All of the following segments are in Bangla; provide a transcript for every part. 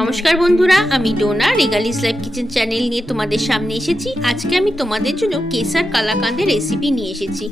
নমস্কার বন্ধুরা, আমি Dona, Regalis Life Kitchen channel নিয়ে তোমাদের সামনে এসেছি। আজকে আমি তোমাদের জন্য কেসার কালাকান্দের রেসিপি নিয়ে এসেছি।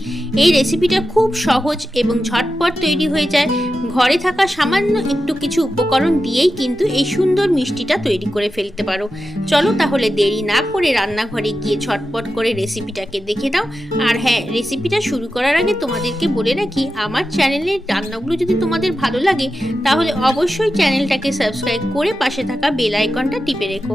এই রেসিপিটা খুব সহজ এবং ঝটপট তৈরি হয়ে যায়। ঘরে থাকা সামান্য একটু কিছু উপকরণ দিয়েই কিন্তু এই সুন্দর মিষ্টিটা তৈরি করে ফেলতে পারো। চলো তাহলে দেরি না করে রান্নাঘরে গিয়ে ঝটপট করে রেসিপিটাকে দেখে দাও আর হ্যাঁ রেসিপিটা শুরু করার আগে তোমাদেরকে বলে রাখি, আমার চ্যানেলের রান্নাগুলো যদি তোমাদের ভালো লাগে, তাহলে অবশ্যই চ্যানেলটাকে সাবস্ক্রাইব করে পাশে থাকা বেল আইকনটা টিপে রেখো।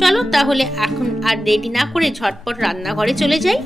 চলো তাহলে এখন আর দেরি না করে ঝটপট রান্নাঘরে চলে যাই।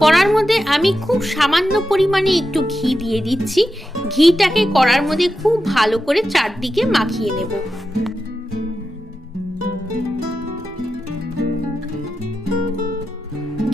কড়ার মধ্যে আমি খুব সামান্য পরিমাণে একটু ঘি দিয়ে দিচ্ছি। ঘিটাকে কড়ার মধ্যে খুব ভালো করে চারদিকে মাখিয়ে নেব।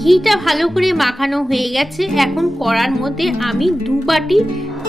ঘিটা ভালো করে মাখানো হয়ে গেছে। এখন কড়ার মধ্যে আমি দু বাটি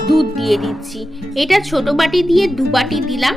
দুধ দিয়ে দিচ্ছি। এটা ছোট বাটি দিয়ে দু বাটি দিলাম।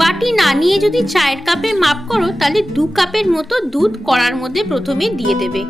বাটি না নিয়ে যদি চায়ের কাপে মাপ করো, তাহলে দু কাপের মতো দুধ কড়ার মধ্যে প্রথমে দিয়ে দেবে।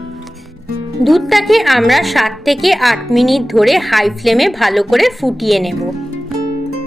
দুধটাকে আমরা সাত থেকে আট মিনিট ধরে হাই ফ্লেমে ভালো করে ফুটিয়ে নেব।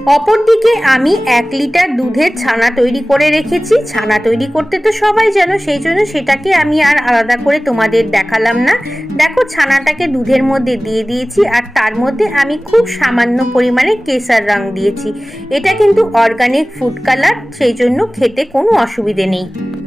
অপরদিকে আমি এক লিটার দুধের ছানা তৈরি করে রেখেছি। ছানা তৈরি করতে তো সবাই জানো, সেই জন্য সেটাকে আমি আর আলাদা করে তোমাদের দেখালাম না। দেখো, ছানাটাকে দুধের মধ্যে দিয়ে দিয়েছি আর তার মধ্যে আমি খুব সামান্য পরিমাণে কেসার রং দিয়েছি। এটা কিন্তু অর্গানিক ফুড কালার সেই জন্য খেতে কোনো অসুবিধে নেই।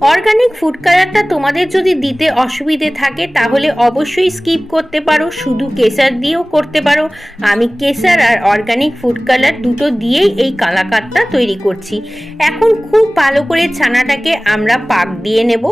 অর্গানিক ফুড কালারটা তোমাদের যদি দিতে অসুবিধে থাকে, তাহলে অবশ্যই স্কিপ করতে পারো, শুধু কেসার দিয়েও করতে পারো। আমি কেসার আর অর্গানিক ফুড কালার দুটো দিয়েই এই কালাকারটা তৈরি করছি। এখন খুব ভালো করে ছানাটাকে আমরা পাক দিয়ে নেব।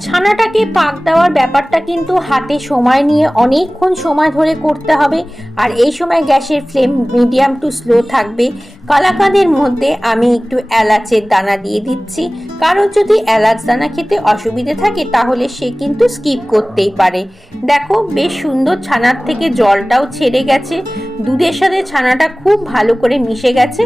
ছানাটাকে পাক দেওয়ার ব্যাপারটা কিন্তু হাতে সময় নিয়ে অনেকক্ষণ সময় ধরে করতে হবে। আর এই সময় গ্যাসের ফ্লেম মিডিয়াম টু স্লো থাকবে। কালাকাঁদের মধ্যে আমি একটু এলাচের দানা দিয়ে দিচ্ছি। কারও যদি এলাচ দানা খেতে অসুবিধে থাকে, তাহলে সে কিন্তু স্কিপ করতেই পারে। দেখো, বেশ সুন্দর ছানার থেকে জলটাও ছেড়ে গেছে। দুধের সাথে ছানাটা খুব ভালো করে মিশে গেছে।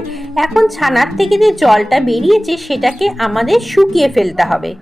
এখন ছানার থেকে যে জলটা বেরিয়েছে, সেটাকে আমাদের শুকিয়ে ফেলতে হবে।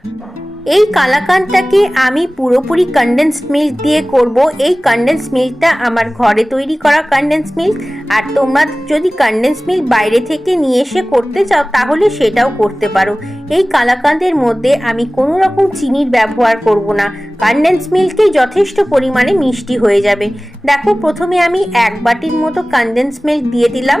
এই কালাকানটাকে আমি পুরোপুরি কনডেন্স মিল্ক দিয়ে করব? এই কনডেন্স মিল্কটা আমার ঘরে তৈরি করা কনডেন্স মিল্ক আর তোমরা যদি কনডেন্স মিল্ক বাইরে থেকে নিয়ে এসে করতে চাও, তাহলে সেটাও করতে পারো। এই কালাকান্দের মধ্যে আমি কোনো রকম চিনির ব্যবহার করব না। কনডেন্স মিল্কেই যথেষ্ট পরিমাণে মিষ্টি হয়ে যাবে। দেখো, প্রথমে আমি এক বাটির মতো কনডেন্স মিল্ক দিয়ে দিলাম।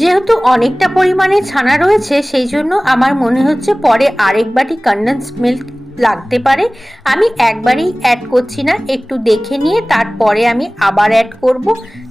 যেহেতু অনেকটা পরিমাণে ছানা রয়েছে, সেই জন্য আমার মনে হচ্ছে পরে আরেক বাটি কন্ডেন্স মিল্ক লাগতে পারে। আমি একবারই অ্যাড করছি না, একটু দেখে নিয়ে তারপরে আমি আবার অ্যাড করব।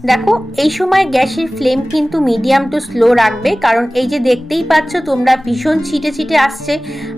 দেখো, এই সময় গ্যাসের ফ্লেম কিন্তু মিডিয়াম টু স্লো রাখবে, কারণ এই যে দেখতেই পাচ্ছ তোমরা ভীষণ ছিটে ছিটে আসছে।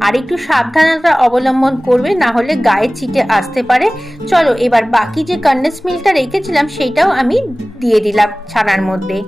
আর একটু সাবধানতা অবলম্বন করবে, না হলে গায়ে ছিটে আসতে পারে। চলো, এবার বাকি যে কন্ডেন্স মিলটা রেখেছিলাম সেইটাও আমি দিয়ে দিলাম ছানার মধ্যে।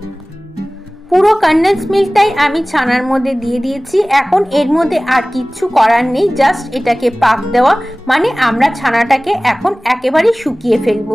পুরো কন্ডেন্স মিল্কটাই আমি ছানার মধ্যে দিয়ে দিয়েছি। এখন এর মধ্যে আর কিচ্ছু করার নেই জাস্ট এটাকে পাক দেওয়া। মানে আমরা ছানাটাকে এখন একেবারেই শুকিয়ে ফেলব।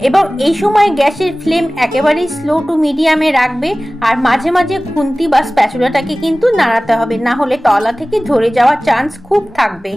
এবং এই সময় গ্যাসের ফ্লেম একেবারেই স্লো টু মিডিয়ামে রাখবে। আর মাঝে মাঝে খুন্তি বা স্প্যাচুলাটাকে কিন্তু নাড়াতে হবে। না হলে তলা থেকে ঝরে যাওয়ার চান্স খুব থাকবে।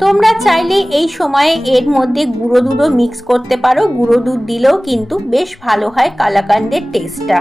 তোমরা চাইলে এই সময়ে এর মধ্যে গুঁড়ো দুধও মিক্স করতে পারো। গুঁড়ো দুধ দিলেও কিন্তু বেশ ভালো হয় কালাকান্দের টেস্টটা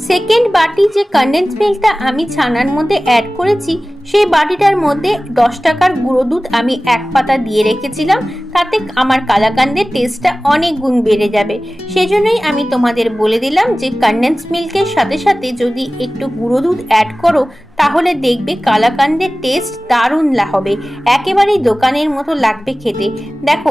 সেকেন্ড বাটি যে কন্ডেন্স মিল্কটা আমি ছানার মধ্যে অ্যাড করেছি সেই বাটিটার মধ্যে দশ টাকার গুঁড়ো দুধ আমি এক পাতা দিয়ে রেখেছিলাম, তাতে আমার কালাকান্দের টেস্টটা অনেক গুণ বেড়ে যাবে। সেজন্যই আমি তোমাদের বলে দিলাম যে কন্ডেন্স মিল্কের সাথে সাথে যদি একটু গুঁড়ো দুধ অ্যাড করো, তাহলে দেখবে কালাকান্দের টেস্ট দারুণ হবে। একেবারেই দোকানের মতো লাগবে খেতে। দেখো,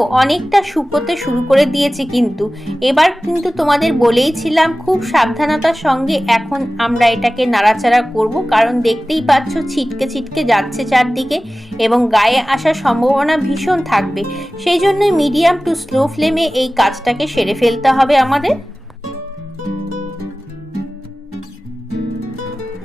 অনেকটা শুকোতে শুরু করে দিয়েছে কিন্তু। এবার কিন্তু তোমাদের বলেইছিলাম খুব সাবধানতার সঙ্গে এখন আমরা এটাকে নাড়াচাড়া করব, কারণ দেখতেই পাচ্ছ ছিটকে ছিটকে যাচ্ছে চারদিকে এবং গায়ে আসার সম্ভাবনা ভীষণ থাকবে। সেই জন্য মিডিয়াম টু স্লো ফ্লেমে এই কাজটাকে সেরে ফেলতে হবে আমাদের।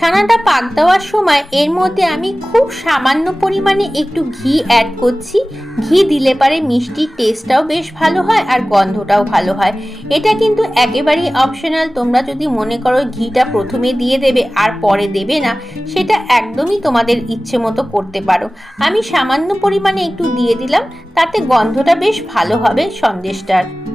ছানাটা পাক দেওয়ার সময় এর মধ্যে আমি খুব সামান্য পরিমাণে একটু ঘি অ্যাড করছি। ঘি দিলে পারে মিষ্টির টেস্টটাও বেশ ভালো হয় আর গন্ধটাও ভালো হয়। এটা কিন্তু একেবারেই অপশনাল তোমরা যদি মনে করো ঘিটা প্রথমে দিয়ে দেবে আর পরে দেবে না, সেটা একদমই তোমাদের ইচ্ছে মতো করতে পারো। আমি সামান্য পরিমাণে একটু দিয়ে দিলাম, তাতে গন্ধটা বেশ ভালো হবে সন্দেশটার।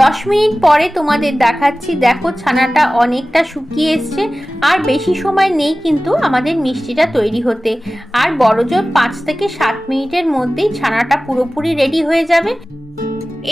দশ মিনিট পরে তোমাদের দেখাচ্ছি, দেখো ছানাটা অনেকটা শুকিয়ে এসছে, আর বেশি সময় নেই কিন্তু আমাদের মিষ্টিটা তৈরি হতে। আর বড়জোর পাঁচ থেকে সাত মিনিটের মধ্যেই ছানাটা পুরোপুরি রেডি হয়ে যাবে।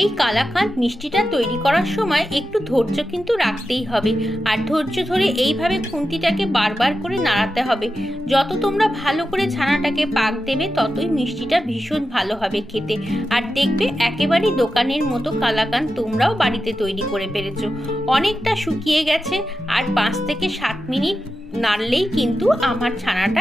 এই কালাকাঁদ মিষ্টিটা তৈরি করার সময় একটু ধৈর্য কিন্তু রাখতেই হবে। আর ধৈর্য ধরে এইভাবে খুন্তিটাকে বারবার করে নাড়াতে হবে। যত তোমরা ভালো করে ছানাটাকে পাক দেবে, ততই মিষ্টিটা ভীষণ ভালো হবে খেতে। আর দেখবে একেবারেই দোকানের মতো কালাকাঁদ তোমরাও বাড়িতে তৈরি করে পেরেছ। অনেকটা শুকিয়ে গেছে, আর পাঁচ থেকে সাত মিনিট নাড়লেই কিন্তু আমার ছানাটা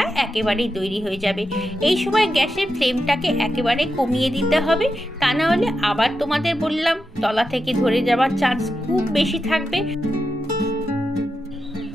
একেবারেই তৈরি হয়ে যাবে। এই সময় গ্যাসের ফ্লেমটাকে একেবারে কমিয়ে দিতে হবে। তা না হলে আবার তোমাদের বললাম, তলা থেকে ধরে যাওয়ার চান্স খুব বেশি থাকবে।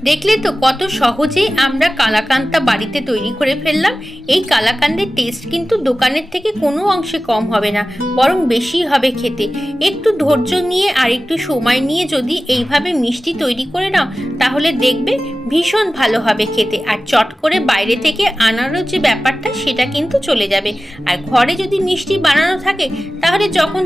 দেখলে তো কত সহজেই আমরা কালাকান্দটা বাড়িতে তৈরি করে ফেললাম। এই কালাকান্দের টেস্ট কিন্তু দোকানের থেকে কোনো অংশে কম হবে না, বরং বেশি হবে খেতে। একটু ধৈর্য নিয়ে আর একটু সময় নিয়ে যদি এইভাবে মিষ্টি তৈরি করে নাও, তাহলে দেখবে ভীষণ ভালো হবে খেতে। আর চট করে বাইরে থেকে আনারও যে ব্যাপারটা, সেটা কিন্তু চলে যাবে। আর ঘরে যদি মিষ্টি বানানো থাকে, তাহলে যখন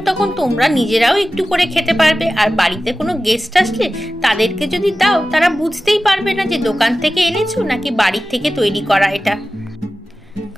তখন তোমরা নিজেরাও একটু করে খেতে পারবে। আর বাড়িতে কোনো গেস্ট আসলে তাদেরকে যদি দাও, তারা বুঝতেই পারবে না যে দোকান থেকে এনেছো নাকি বাড়ির থেকে তৈরি করা এটা?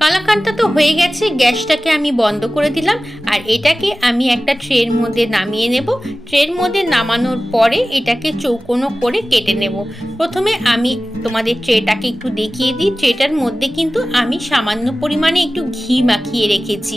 কালাকানটা তো হয়ে গেছে, গ্যাসটাকে আমি বন্ধ করে দিলাম আর এটাকে আমি একটা ট্রের মধ্যে নামিয়ে নেব। ট্রের মধ্যে নামানোর পরে এটাকে চৌকোনো করে কেটে নেব। প্রথমে আমি তোমাদের ট্রেটাকে একটু দেখিয়ে দিই। ট্রেটার মধ্যে কিন্তু আমি সামান্য পরিমাণে একটু ঘি মাখিয়ে রেখেছি।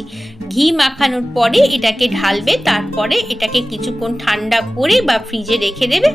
ঘি মাখানোর পরে এটাকে ঢালবে, তারপরে এটাকে কিছুক্ষণ ঠান্ডা করে বা ফ্রিজে রেখে দেবে।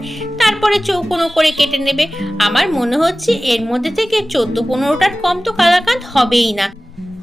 তারপরে চৌকোনো করে কেটে নেবে। আমার মনে হচ্ছে এর মধ্যে থেকে চোদ্দ পনেরোটার কম তো কালাকাঁদ হবেই না।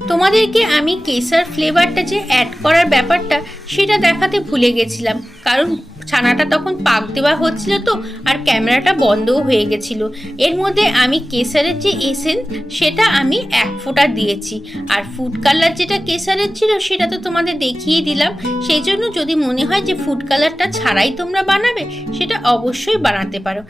তোমাদেরকে আমি কেসার ফ্লেভারটা যে অ্যাড করার ব্যাপারটা, সেটা দেখাতে ভুলে গেছিলাম। কারণ ছানাটা তখন পাক দেওয়া হচ্ছিল তো, আর ক্যামেরাটা বন্ধও হয়ে গেছিল। এর মধ্যে আমি কেসারের যে এসেন্স সেটা আমি এক ফোঁটা দিয়েছি। আর ফুড কালার যেটা কেসারের ছিল, সেটা তো তোমাদের দেখিয়ে দিলাম। সেই জন্য যদি মনে হয় যে ফুড কালারটা ছাড়াই তোমরা বানাবে, সেটা অবশ্যই বানাতে পারো।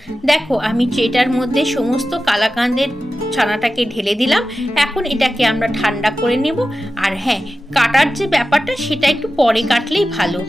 দেখো, আমি ট্রেটার মধ্যে সমস্ত কালাকান্দের ছানাটাকে ঢেলে দিলাম। এখন এটাকে আমরা ঠান্ডা করে নেব। আর হ্যাঁ কাটার যে ব্যাপারটা, সেটা একটু পরে কাটলেই ভালো।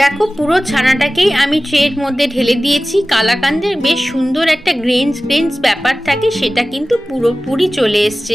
দেখো, পুরো ছানাটাকেই আমি ট্রের মধ্যে ঢেলে দিয়েছি। কালাকান্দের বেশ সুন্দর একটা গ্রেন্স গ্রেন্স ব্যাপার থাকে, সেটা কিন্তু পুরোপুরি চলে এসছে।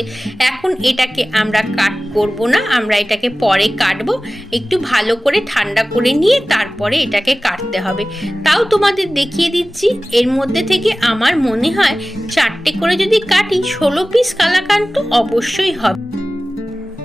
এখন এটাকে আমরা কাট করব না, আমরা এটাকে পরে কাটবো। একটু ভালো করে ঠান্ডা করে নিয়ে তারপরে এটাকে কাটতে হবে। তাও তোমাদের দেখিয়ে দিচ্ছি, এর মধ্যে থেকে আমার মনে হয় চারটে করে যদি কাটি, ষোলো পিস কালাকান তো অবশ্যই হবে।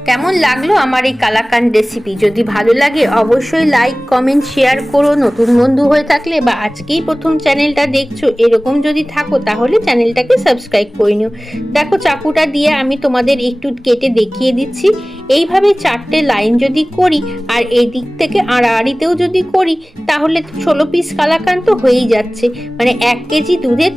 কেমন লাগল আমার এই কালাকান রেসিপি যদি ভালো লাগে, অবশ্যই লাইক কমেন্ট শেয়ার করো। নতুন বন্ধু হয়ে থাকলে বা আজকেই প্রথম চ্যানেলটা দেখছ, এরকম যদি থাকো, তাহলে চ্যানেলটাকে সাবস্ক্রাইব করে নিও। দেখো, চাকুটা দিয়ে আমি তোমাদের একটু কেটে দেখিয়ে দিচ্ছি। এইভাবে চারটে লাইন যদি করি আর এই দিক থেকে আড়াআড়িতেও যদি করি, তাহলে ষোলো পিস কালাকান তো হয়েই যাচ্ছে। মানে এক কেজি দুধের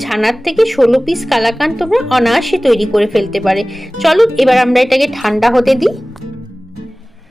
ছানার থেকে ষোলো পিস কালাকান তোমরা অনায়াসে তৈরি করে ফেলতে পারে। চলো, এবার আমরা এটাকে ঠান্ডা হতে দিই।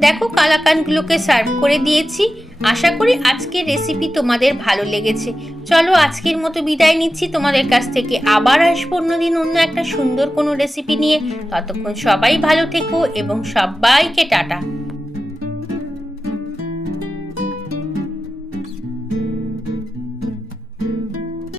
দেখো কালাকানগুলোকে সার্ভ করে দিয়েছি। আশা করি আজকের রেসিপি তোমাদের ভালো লেগেছে। চলো আজকের মতো বিদায় নিচ্ছি, তোমাদের কাছ থেকে আবার আসব অন্যদিন অন্য একটা সুন্দর কোনো রেসিপি নিয়ে। ততক্ষণ সবাই ভালো থেকো এবং সবাইকে টাটা।